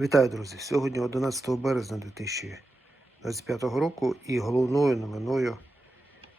Вітаю, друзі! Сьогодні 11 березня 2025 року і головною новиною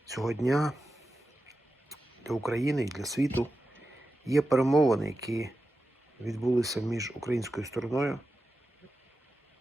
цього дня для України і для світу є перемовини, які відбулися між українською стороною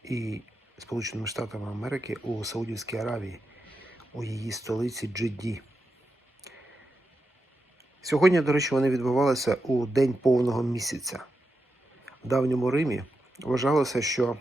і Сполученими Штатами Америки у Саудівській Аравії у її столиці Джидді. Сьогодні, до речі, вони відбувалися у день повного місяця. В давньому Римі вважалося, що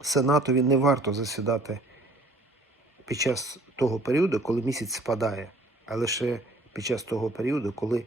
Сенатові не варто засідати під час того періоду, коли місяць спадає, а лише під час того періоду, коли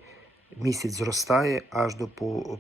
місяць зростає аж до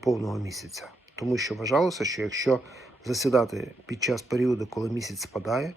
повного місяця. Тому що вважалося, що якщо засідати під час періоду, коли місяць спадає,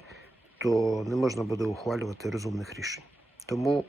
то не можна буде ухвалювати розумних рішень. Тому,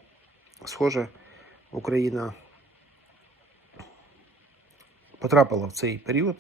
схоже, Україна потрапила в цей період,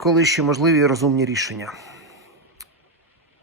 коли ще можливі розумні рішення.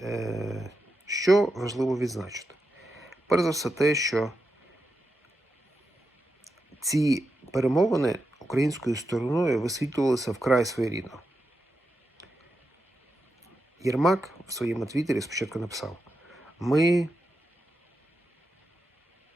Е, Що важливо відзначити? Перш за все, те, що ці перемовини українською стороною висвітлювалися вкрай своєрідно. Єрмак в своєму твіттері спочатку написав: Ми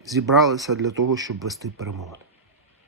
зібралися для того, щоб вести перемовини.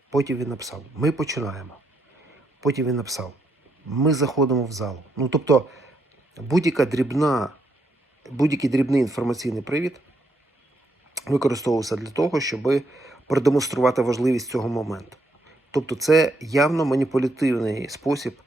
Потім він написав: Ми починаємо. Потім він написав: Ми заходимо в зал. Ну тобто, будь-яка дрібна, будь-який дрібний інформаційний привід використовувався для того, щоб продемонструвати важливість цього моменту. Тобто, це явно маніпулятивний спосіб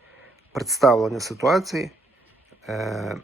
представлення ситуації е-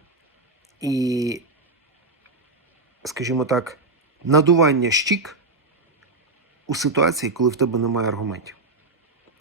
і, скажімо так, надування щік у ситуації, коли в тебе немає аргументів.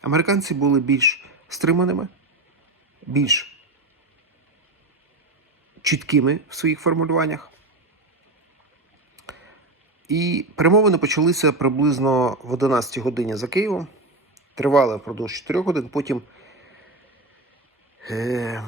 Американці були більш стриманими, більш чіткими в своїх формулюваннях. І перемовини почалися приблизно в 11 годині за Києвом. Тривали впродовж 4 годин. Потім, е,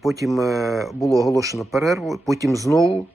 потім е, було оголошено перерву. Потім знову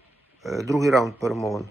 е, другий раунд перемовин,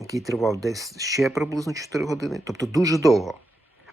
який тривав десь ще приблизно 4 години. Тобто дуже довго.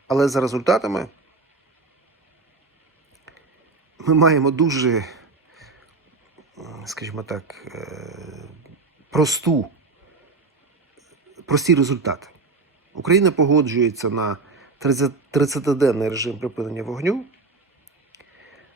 Але за результатами ми маємо дуже, скажімо так, е, просту, прості результати. Україна погоджується на 30 30-денний режим припинення вогню.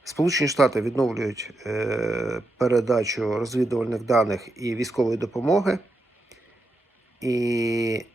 Сполучені Штати відновлюють е, передачу розвідувальних даних і військової допомоги. І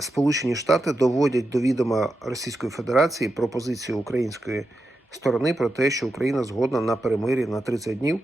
Сполучені Штати доводять до відома Російської Федерації пропозицію української сторони про те, що Україна згодна на перемир'я на 30 днів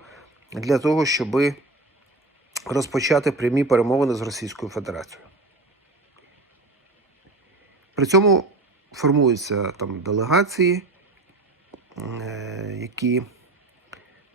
для того, щоб розпочати прямі перемовини з Російською Федерацією. При цьому формуються там делегації, е, які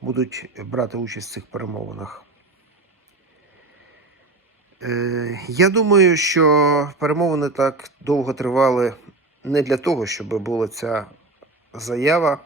будуть брати участь в цих перемовинах. Е, Я думаю, що перемовини так довго тривали не для того, щоб була ця заява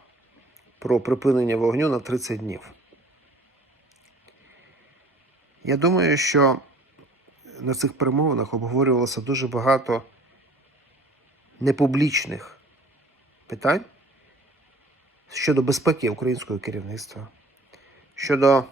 про припинення вогню на 30 днів. Я думаю, що на цих перемовинах обговорювалося дуже багато непублічних питань щодо безпеки українського керівництва, щодо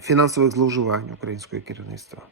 фінансових зловживань українського керівництва,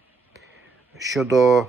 щодо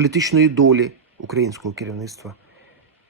політичної долі українського керівництва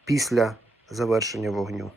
після завершення вогню,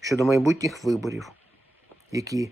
щодо майбутніх виборів, які,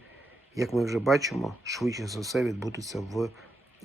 як ми вже бачимо, швидше за все відбудуться в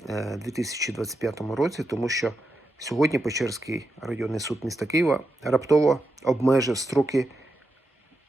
е, 2025 році, тому що сьогодні Печерський районний суд міста Києва раптово обмежив строки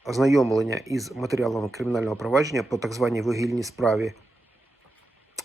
ознайомлення із матеріалами кримінального провадження по так званій вигільній справі,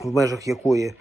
в межах якої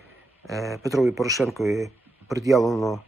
е, Петрові Порошенкові пред'явлено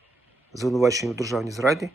звинувачення в державній зраді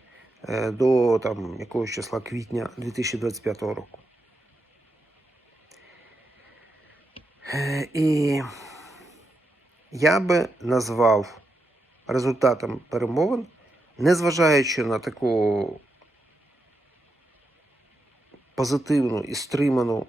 е, до там, якогось числа квітня 2025 року. Е, І я би назвав результатом перемовин, незважаючи на таку позитивну і стриману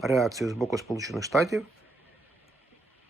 реакцію з боку Сполучених Штатів,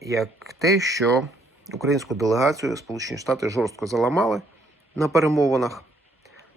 як те, що українську делегацію Сполучені Штати жорстко заламали на перемовинах,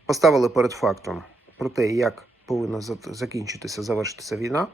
поставили перед фактом про те, як повинна закінчитися, завершитися війна.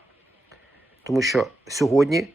Тому що сьогодні,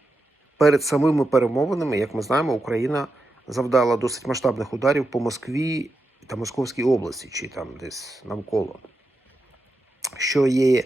перед самими перемовинами, як ми знаємо, Україна завдала досить масштабних ударів по Москві та Московській області, чи там десь навколо, що є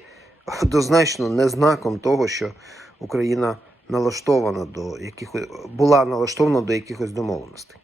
однозначно не знаком того, що Україна налаштована до якихось була налаштована до якихось домовленостей.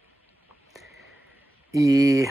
І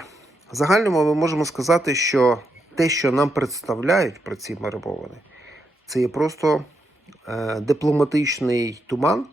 в загальному ми можемо сказати, що те, що нам представляють про ці перемовини, це є просто е, дипломатичний туман,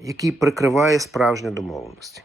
який прикриває справжню домовленості,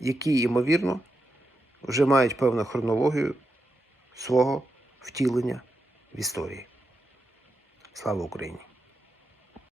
які, ймовірно, вже мають певну хронологію свого втілення в історії. Слава Україні!